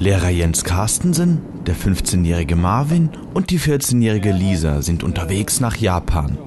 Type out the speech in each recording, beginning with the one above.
Lehrer Jens Carstensen, der 15-jährige Marvin und die 14-jährige Lisa sind unterwegs nach Japan.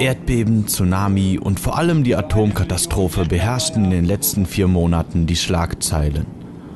Erdbeben, Tsunami und vor allem die Atomkatastrophe beherrschten in den letzten vier Monaten die Schlagzeilen.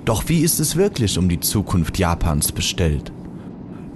Doch wie ist es wirklich um die Zukunft Japans bestellt?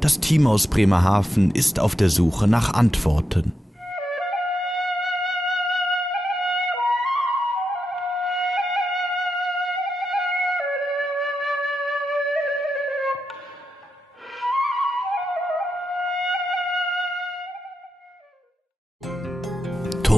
Das Team aus Bremerhaven ist auf der Suche nach Antworten.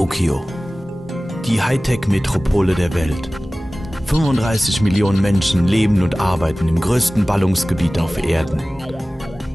Tokio. Die Hightech-Metropole der Welt. 35 Millionen Menschen leben und arbeiten im größten Ballungsgebiet auf Erden.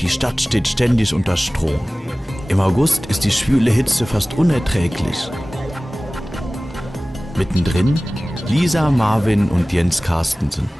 Die Stadt steht ständig unter Strom. Im August ist die schwüle Hitze fast unerträglich. Mittendrin Lisa, Marvin und Jens Carstensen,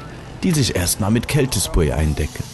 die sich erstmal mit Kältespray eindecken.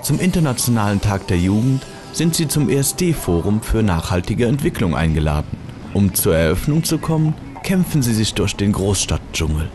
Zum Internationalen Tag der Jugend sind sie zum ESD-Forum für nachhaltige Entwicklung eingeladen. Um zur Eröffnung zu kommen, kämpfen sie sich durch den Großstadtdschungel.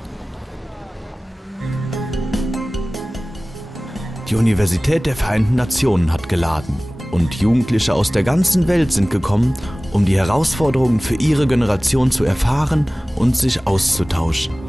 Die Universität der Vereinten Nationen hat geladen und Jugendliche aus der ganzen Welt sind gekommen, um die Herausforderungen für ihre Generation zu erfahren und sich auszutauschen.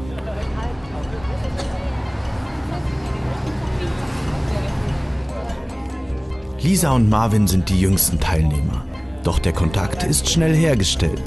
Lisa und Marvin sind die jüngsten Teilnehmer. Doch der Kontakt ist schnell hergestellt.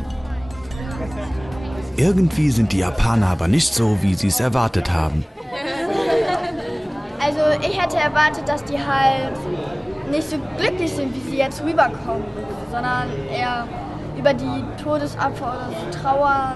Irgendwie sind die Japaner aber nicht so, wie sie es erwartet haben. Also ich hätte erwartet, dass die halt nicht so glücklich sind, wie sie jetzt rüberkommen, sondern eher über die Todesopfer oder so trauern.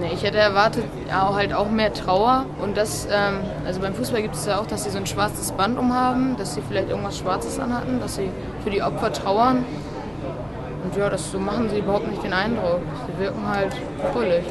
Nee, ich hätte erwartet, ja, halt auch mehr Trauer. Und das, ähm, also beim Fußball gibt es ja auch, dass sie so ein schwarzes Band umhaben, dass sie vielleicht irgendwas Schwarzes anhatten, dass sie für die Opfer trauern. Und ja, das so machen sie überhaupt nicht den Eindruck. Sie wirken halt fröhlich.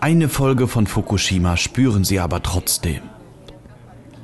Eine Folge von Fukushima spüren sie aber trotzdem.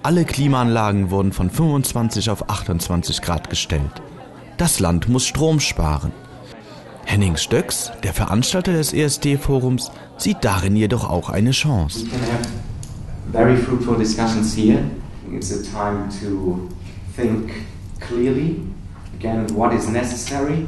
Alle Klimaanlagen wurden von 25 auf 28 Grad gestellt. Das Land muss Strom sparen. Henning Stöcks, der Veranstalter des ESD-Forums, sieht darin jedoch auch eine Chance. Very fruitful discussions here. It's a time to think clearly again what is necessary,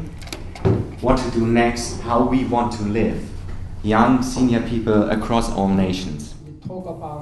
what to do next, how we want to live. Young senior people across all nations.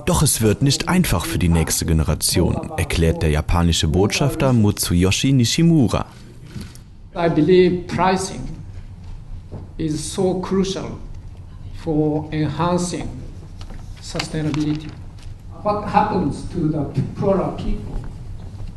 Doch es wird nicht einfach für die nächste Generation, erklärt der japanische Botschafter Mutsuyoshi Nishimura. I believe pricing is so crucial for enhancing sustainability. What happens to the poorer people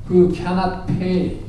who cannot pay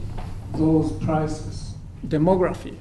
those prices? Demography.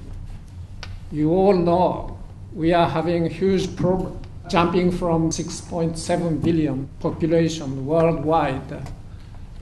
You all know we are having huge problem, jumping from 6.7 billion population worldwide,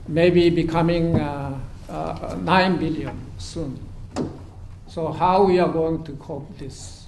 maybe becoming uh, uh, 9 billion soon. So how we are going to cope this?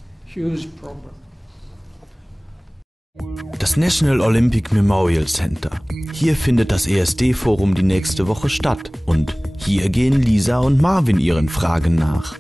Das National Olympic Memorial Center. Hier findet das ESD-Forum die nächste Woche statt. Und hier gehen Lisa und Marvin ihren Fragen nach.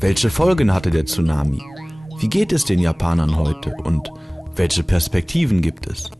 Welche Folgen hatte der Tsunami? Wie geht es den Japanern heute? Und welche Perspektiven gibt es?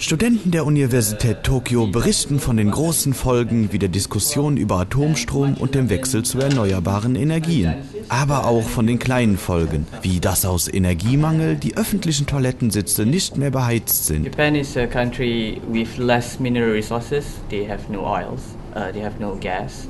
Studenten der Universität Tokio berichten von den großen Folgen wie der Diskussion über Atomstrom und dem Wechsel zu erneuerbaren Energien, aber auch von den kleinen Folgen, wie dass aus Energiemangel die öffentlichen Toilettensitze nicht mehr beheizt sind. Japan is a country with less mineral resources. They have no oils, uh, they have no gas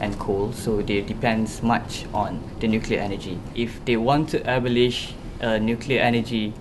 and coal, so they depends much on the nuclear energy. If they want to abolish uh, nuclear energy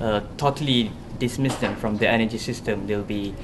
uh, totally dismiss them from the energy system, there'll be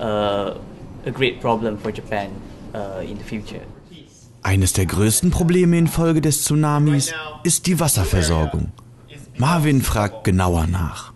uh, a great problem for Japan uh, in the future. Eines der größten Probleme infolge des Tsunamis ist die Wasserversorgung. Marvin fragt genauer nach.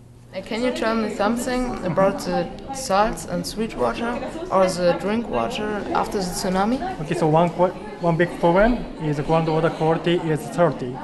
Can you tell me something about the salts and sweet water or the drink water after the tsunami? Okay, so one qu- one big problem is groundwater quality is 30.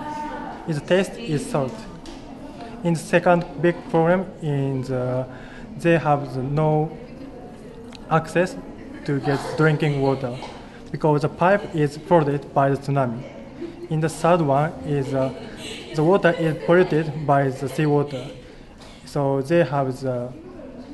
Its taste is salt. In the second big problem is the, they have the no access to get drinking water because the pipe is polluted by the tsunami. In the third one is uh, the water is polluted by the seawater, so they have the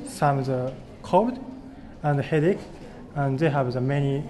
some the cold and headache, and they have the many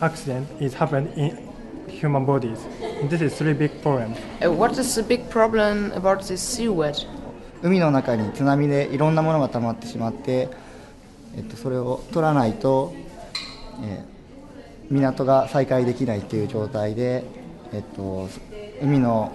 accident is happened in human bodies. This is really big problem. Uh, what is the big problem about this seaweed? 海の中に津波でいろんなものが溜まってしまって、えっと、それを取らないと、えー港が再開できないという状態で、えっと、海の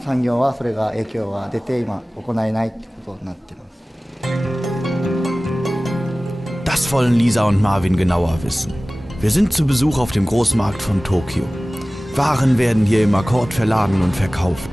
産業はそれが影響が出て今行えないということになっています。Das wollen Lisa und Marvin genauer wissen. Wir sind zu Besuch auf dem Großmarkt von Tokio. Waren werden hier im Akkord verladen und verkauft.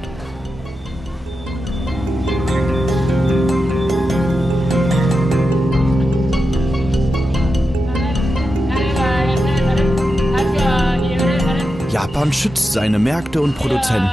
Japan schützt seine Märkte und Produzenten.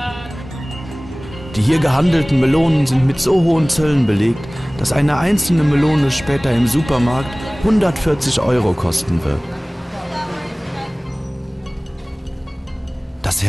Die hier gehandelten Melonen sind mit so hohen Zöllen belegt, dass eine einzelne Melone später im Supermarkt 140 Euro kosten wird.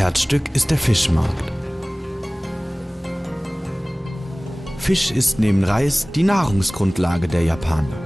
Herzstück ist der Fischmarkt. Fisch ist neben Reis die Nahrungsgrundlage der Japaner.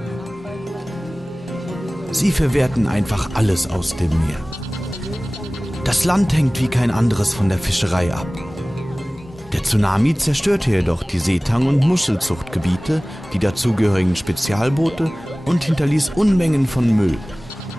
Sie verwerten einfach alles aus dem Meer. Das Land hängt wie kein anderes von der Fischerei ab. Der Tsunami zerstörte jedoch die Seetang- und Muschelzuchtgebiete, die dazugehörigen Spezialboote und hinterließ Unmengen von Müll.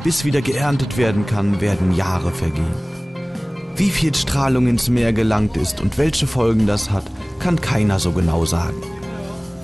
Bis wieder geerntet werden kann, werden Jahre vergehen. Wie viel Strahlung ins Meer gelangt ist und welche Folgen das hat, kann keiner so genau sagen.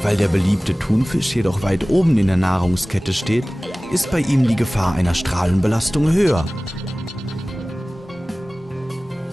Weil der beliebte Thunfisch jedoch weit oben in der Nahrungskette steht, ist bei ihm die Gefahr einer Strahlenbelastung höher.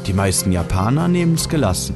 Die meisten Japaner nehmen es gelassen.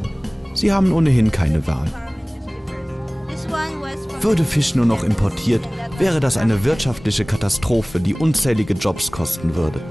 Sie haben ohnehin keine Wahl. Würde Fisch nur noch importiert, wäre das eine wirtschaftliche Katastrophe, die unzählige Jobs kosten würde.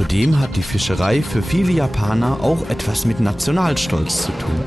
Zudem hat die Fischerei für viele Japaner auch etwas mit Nationalstolz zu tun.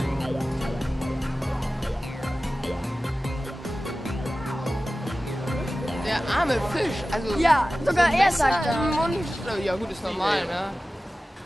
Der arme Fisch. Also Ja, sogar so ein er Messer sagt im das. Mund. Ja gut, ist normal, ne?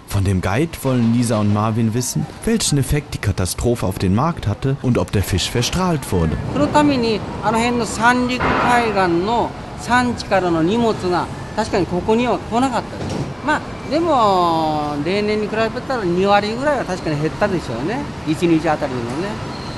Von dem Guide wollen Lisa und Marvin wissen, welchen Effekt die Katastrophe auf den Markt hatte und ob der Fisch verstrahlt wurde. そのためにあの辺の三陸海岸の産地からの荷物が確かにここには来なかったです まあでも例年に比べたら2割ぐらいは確かに減ったでしょうね。1日あたりのね,、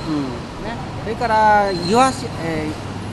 うん、ね。それからイワシ、え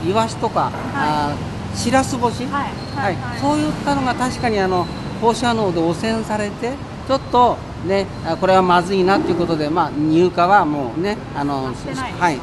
ーイワシとか、あーシラス干し、はい。そういったのが確かにあの放射能で汚染されてちょっとねあこれはまずいなということで、まあ、入荷はもうねあのはい。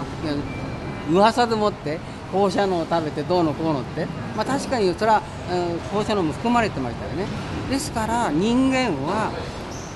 噂でもって放射能を食べてどうのこうのって、まあ、確かにそれは、うん放射能も含まれてましたよねですから人間は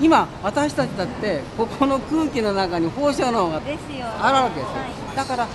今私たちだってここの空気の中に放射能があるわけですよ、だから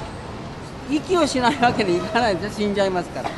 息をしないわけにいかないで死んじゃいますから。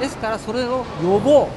ですからそれを予防。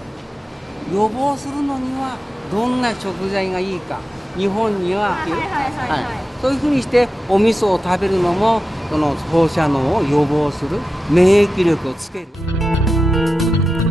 予防するのにはどんな食材がいいか。日本には、はいそういうふうにしてお味噌を食べるのもその放射能を予防する免疫力をつける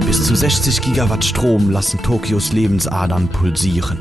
Bis zu 60 Gigawatt Strom lassen Tokios Lebensadern pulsieren.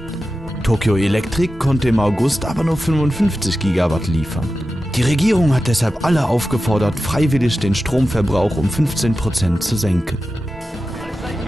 Tokyo Electric konnte im August aber nur 55 Gigawatt liefern. Die Regierung hat deshalb alle aufgefordert, freiwillig den Stromverbrauch um 15 Prozent zu senken.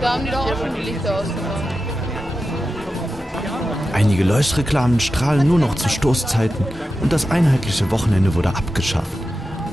Da haben die doch auch schon die Lichter ausgemacht. Einige Leuchtreklamen strahlen nur noch zu Stoßzeiten und das einheitliche Wochenende wurde abgeschafft.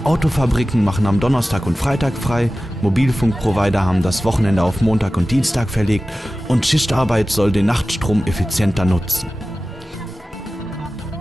Autofabriken machen am Donnerstag und Freitag frei, Mobilfunkprovider haben das Wochenende auf Montag und Dienstag verlegt und Schichtarbeit soll den Nachtstrom effizienter nutzen.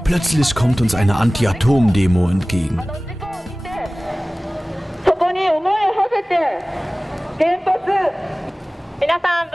Plötzlich kommt uns eine Anti-Atom-Demo entgegen.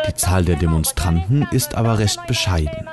Die Zahl der Demonstranten ist aber recht bescheiden.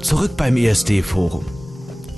Zurück beim ESD-Forum.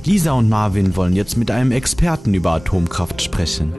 Lisa und Marvin wollen jetzt mit einem Experten über Atomkraft sprechen.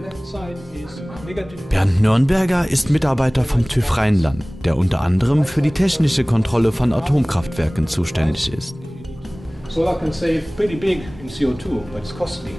Bernd Nürnberger ist Mitarbeiter vom TÜV Rheinland, der unter anderem für die technische Kontrolle von Atomkraftwerken zuständig ist. Solar can save pretty big in CO2, but it's costly.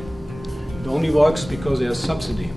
It only works because there's subsidy.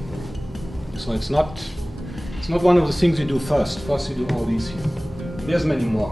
So it's not it's not one of the things you do first. First you do all these here. There's many more.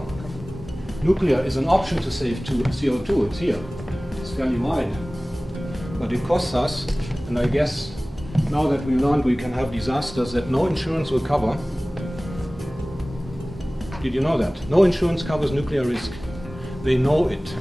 Nuclear is an option to save two- CO2. It's here. It's fairly wide. but it costs us, and I guess now that we learned we can have disasters that no insurance will cover. Did you know that? No insurance covers nuclear risk. They know it.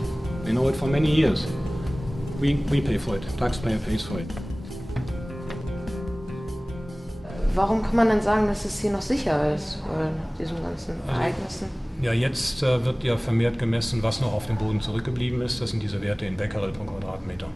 They know it for many years. We, we pay for it. Taxpayer pays for it. Warum kann man denn sagen, dass es hier noch sicher ist bei diesen ganzen Ereignissen? Ja, jetzt äh, wird ja vermehrt gemessen, was noch auf dem Boden zurückgeblieben ist. Das sind diese Werte in Becquerel pro Quadratmeter.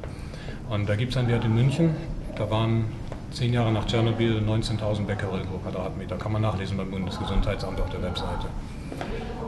Und da gibt es einen Wert in München. Da waren zehn Jahre nach Tschernobyl 19.000 Becquerel pro Quadratmeter. Kann man nachlesen beim Bundesgesundheitsamt auf der Webseite.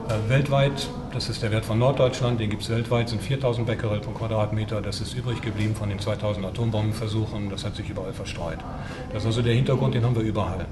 Äh, weltweit, das ist der Wert von Norddeutschland, den gibt es weltweit, sind 4000 Becquerel pro Quadratmeter. Das ist übrig geblieben von den 2000 Atombombenversuchen. Das hat sich überall verstreut. Das ist also der Hintergrund, den haben wir überall.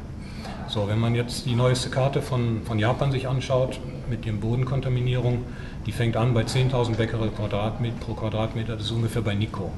So, wenn man jetzt die neueste Karte von, von Japan sich anschaut, mit der Bodenkontaminierung, die fängt an bei 10.000 Becquerel Quadratmeter, pro Quadratmeter, das ist ungefähr bei Nico.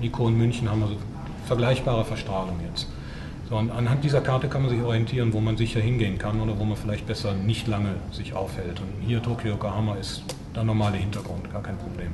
Nico und München haben also vergleichbare Verstrahlung jetzt. So, und anhand dieser Karte kann man sich orientieren, wo man sicher hingehen kann oder wo man vielleicht besser nicht lange sich aufhält. Und hier Tokio Yokohama ist der normale Hintergrund, gar kein Problem.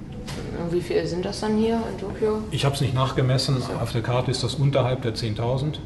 Und wie viele sind das dann hier in Tokio? Ich habe es nicht nachgemessen. Auf der Karte ist das unterhalb der 10.000.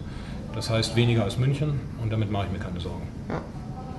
Das heißt weniger als München und damit mache ich mir keine Sorgen. Ja.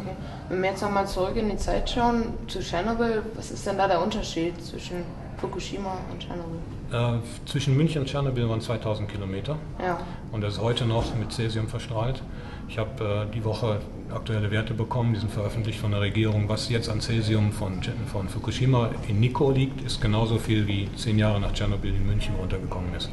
Okay. Wenn wir jetzt nochmal zurück in die Zeit schauen, zu Tschernobyl, was ist denn da der Unterschied zwischen Fukushima und Tschernobyl? Äh, zwischen München und Tschernobyl waren 2000 Kilometer. Ja. Und das ist heute noch mit Cäsium verstrahlt. Ich habe äh, die Woche aktuelle Werte bekommen, die sind veröffentlicht von der Regierung. Was jetzt an Cäsium von, von Fukushima in Nikko liegt, ist genauso viel wie zehn Jahre nach Tschernobyl in München runtergekommen ist.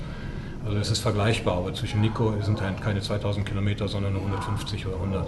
Also es ist vergleichbar, aber zwischen Nikko sind halt keine 2000 Kilometer, sondern nur 150 oder 100.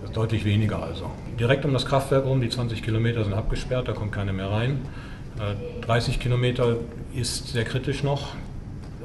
Das ist deutlich weniger also. Direkt um das Kraftwerk rum, die 20 Kilometer sind abgesperrt, da kommt keiner mehr rein. 30 äh, Kilometer ist sehr kritisch noch.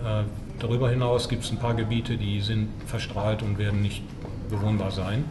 Äh, darüber hinaus gibt es ein paar Gebiete, die sind verstrahlt und werden nicht bewohnbar sein.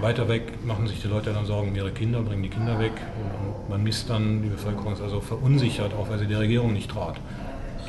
Weiter weg machen sich die Leute dann Sorgen um ihre Kinder, bringen die Kinder weg. Und man misst dann, die Bevölkerung ist also verunsichert, auch weil sie der Regierung nicht traut.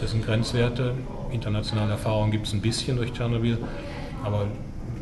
Das sind Grenzwerte. Internationale Erfahrung gibt es ein bisschen durch Tschernobyl, aber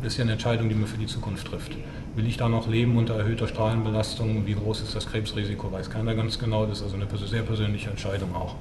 das ist ja eine Entscheidung, die man für die Zukunft trifft. Will ich da noch leben unter erhöhter Strahlenbelastung? Wie groß ist das Krebsrisiko? Weiß keiner ganz genau. Das ist also eine sehr persönliche Entscheidung auch.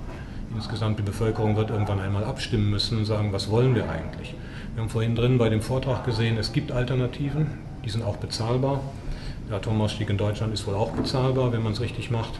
Insgesamt die Bevölkerung wird irgendwann einmal abstimmen müssen und sagen, was wollen wir eigentlich? Wir haben vorhin drin bei dem Vortrag gesehen, es gibt Alternativen, die sind auch bezahlbar. Der Atomausstieg in Deutschland ist wohl auch bezahlbar, wenn man es richtig macht.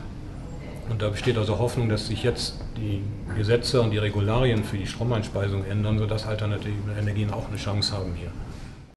Und da besteht also Hoffnung, dass sich jetzt die Gesetze und die Regularien für die Stromeinspeisung ändern, sodass alternative Energien auch eine Chance haben hier.